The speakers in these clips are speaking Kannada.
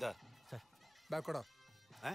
ಬ್ಯಾಗ್ ಕೊಡೋ. ಆ?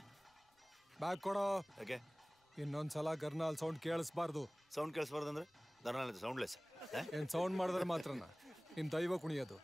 ಬ್ಯಾಗ್ ಕೊಡೋ. ಯಾಕೆ? ಇನ್ನೊಂದ್ಸಲ ಗರ್ನಾಲ್ ಸೌಂಡ್ ಕೇಳಿಸ್ಬಾರ್ದು. ಸೌಂಡ್ ಕೇಳಿಸ್ಬಾರ್ದು ಅಂದ್ರೆ ಗರ್ನಾಲ್ ಸೌಂಡ್ಲೆಸ್ ಏನು ಸೌಂಡ್ ಮಾಡಿದ್ರೆ ಮಾತ್ರ ನಿಮ್ಮ ದೈವ ಕುಣಿಯೋದು.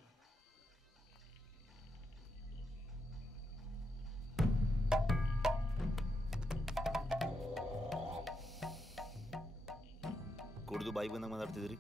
ಕುಡಿದು ಬಾಯಿ ಬಂದಾಗ ಮಾತಾಡ್ತಿದ್ರಿ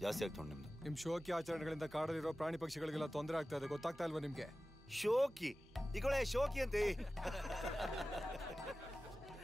ಜಾಸ್ತಿ ಆಗ್ತೊಂಡು ನಿಮ್ದು. ನಿಮ್ ಶೋಕಿ ಆಚರಣೆಗಳಿಂದ ಕಾಡಲ್ಲಿರೋ ಪ್ರಾಣಿ ಪಕ್ಷಿಗಳಿಗೆಲ್ಲ ತೊಂದರೆ ಆಗ್ತಾ ಇದೆ. ಗೊತ್ತಾಗ್ತಾ ಇಲ್ವಾ ನಿಮ್ಗೆ? ಶೋಕಿ. ಈಗೊಳೆ ಶೋಕಿ ಅಂತೆ.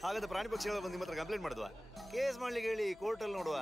ಹಾಗಾದ್ರೆ ಪ್ರಾಣಿ ಪಕ್ಷಿಗಳ ಬಂದು ನಿಮ್ಮ ಹತ್ರ ಕಂಪ್ಲೇಂಟ್ ಮಾಡಿದ್ವಾ? ಕೇಸ್ ಮಾಡ್ಲಿಕ್ಕೆ ಹೇಳಿ ಕೋರ್ಟಲ್ಲಿ ನೋಡುವ.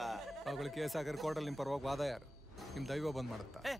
ಅವುಗಳ ಕೇಸ್ ಹಾಕಿದ್ರೆ ಕೋರ್ಟಲ್ಲಿ ನಿಮ್ಮ ಪರವಾಗಿ ವಾದ ಯಾರು? ನಿಮ್ ದೈವ ಬಂದ್ ಮಾಡುತ್ತಾ? ಏ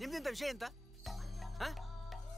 ನಿಮ್ದಿಂತ ವಿಷಯ ಎಂತ? ಆ?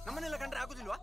ನಮ್ಮನ್ನೆಲ್ಲ ಕಂಡ್ರೆ ಆಗುದಿಲ್ವಾ?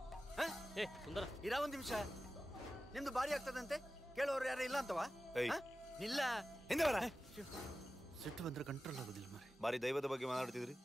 ಏ ಸುಂದರ. ಇರ ಒಂದ್ ನಿಮಿಷ. ನಿಮ್ದು ಭಾರಿ ಆಗ್ತದಂತೆ. ಕೇಳೋರು ಯಾರು ಇಲ್ಲ ಅಂತವಾ? ಇಲ್ಲ ಹಿಂದೆ ಬರ. ಸಿಟ್ಟು ಬಂದ್ರೆ ಕಂಟ್ರೋಲ್ ಆಗುದಿಲ್ಲ ಮಾರಿ ಬಾರಿ ದೈವದ ಬಗ್ಗೆ ಮಾತಾಡ್ತಿದ್ರಿ.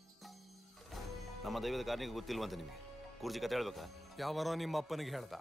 ನಮ್ಮ ದೈವದ ಕಾರ್ಯಕ್ಕೆ ಗೊತ್ತಿಲ್ವಂತ ನಿಮಗೆ. ಕೂರ್ಜಿ ಕತೆ ಹೇಳ್ಬೇಕಾ? ಯಾವಾರೋ ನಿಮ್ಮ ಅಪ್ಪನಿಗೆ ಹೇಳ್ದ.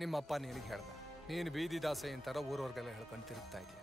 ನಿಮ್ಮಪ್ಪ ನಿನಗೆ ಹೇಳ್ದ. ನೀನು ಬೀದಿ ದಾಸೆ ಅಂತಾರ ಊರವ್ರಿಗೆಲ್ಲ ಹೇಳ್ಕೊಂಡು ತಿರುಗ್ತಾ ಇದೀಯ?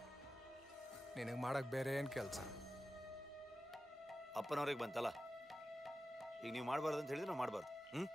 ನಿನಗೆ ಮಾಡಕ್ ಬೇರೆ ಏನ್ ಕೆಲಸ? ಅಪ್ಪನವ್ರಿಗೆ ಬಂತಲ್ಲ? ಈಗ ನೀವು ಮಾಡಬಾರ್ದು ಅಂತ ಹೇಳಿದ್ರೆ ನಾವು ಮಾಡಬಾರ್ದು. ಹ್ಞೂ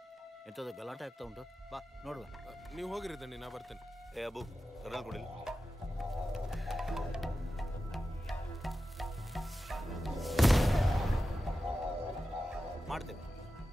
ಎಂತದ ಗಲಾಟೆ ಆಗ್ತಾ ಉಂಟು? ಬಾ ನೋಡುವ. ನೀವು ಹೋಗಿರಿ ದಣ್ಣಿ ನಾ ಬರ್ತೇನೆ. ಏ ಅಬ್ಬು ಕರ್ನಾಲ್ ಕೊಡಿಲ್ಲ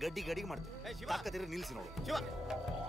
ಗಡ್ಡಿ ಗಡಿಗೆ ಮಾಡ್ತೀವಿ. ನಿಲ್ಸಿ ನೋಡು. ಶಿವ.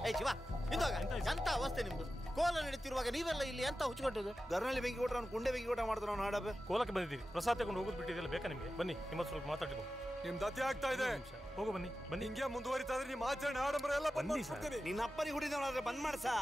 ಏ ಶಿವ ಇದ್ದಾಗ ಎಂತ ಅವಸ್ಥೆ ನಿಮ್ದು? ಕೋಲ ನಡೀತಿರುವಾಗ ನೀವೆಲ್ಲ ಇಲ್ಲಿ ಎಂತ ಹುಚ್ಚಿಕೊಟ್ಟದು ಗರ್ನಲ್ಲಿ ಬೆಂಕಿ ಕೊಟ್ರೆ ಅವ್ನು ಕುಂಡೆ ಬೆಂಕಿ ಕೊಟ್ಟ ಮಾಡ್ತಾರೆ ಅವ್ನು ಹಾಡಬ ಕೋಲಕ್ಕೆ ಬಂದಿದ್ದೀವಿ ಪ್ರಸಾದ ತಗೊಂಡು ಹೋಗೋದು ಬಿಟ್ಟಿದೆಯಲ್ಲ ಬೇಕಾ ನಿಮಗೆ? ಬನ್ನಿ ನಿಮ್ಮ ಸ್ವಲ್ಪ ಮಾತಾಡ್ಲಿಕ್ಕೆ ನಿಮ್ ದತ್ತಿ ಆಗ್ತಾ ಇದೆ. ಹೋಗು ಬನ್ನಿ ಬನ್ನಿ. ಹಿಂಗೆ ಮುಂದುವರಿತಾ ಇದ್ರೆ ನಿಮ್ಮ ಆಚರಣೆ ಆಡಂಬರ ಎಲ್ಲ ಬಂದ್. ಮಾಡ್ಬಿಡ್ತೀನಿ. ನಿನ್ನ ಅಪ್ಪನಿಗೆ ಹುಡಿದವನಾದ್ರೆ ಬಂದ್ ಮಾಡ್ಸಾ.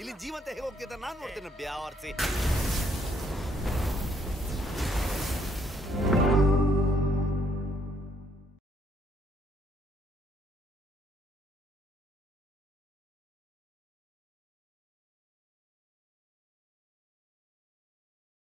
ಇಲ್ಲಿ ಜೀವಂತ ಹೇಗೆ ಹೋಗ್ತಿದ್ದ ನಾನು ನೋಡ್ತೇನೆ ಬ್ಯಾವರ್ಸಿ.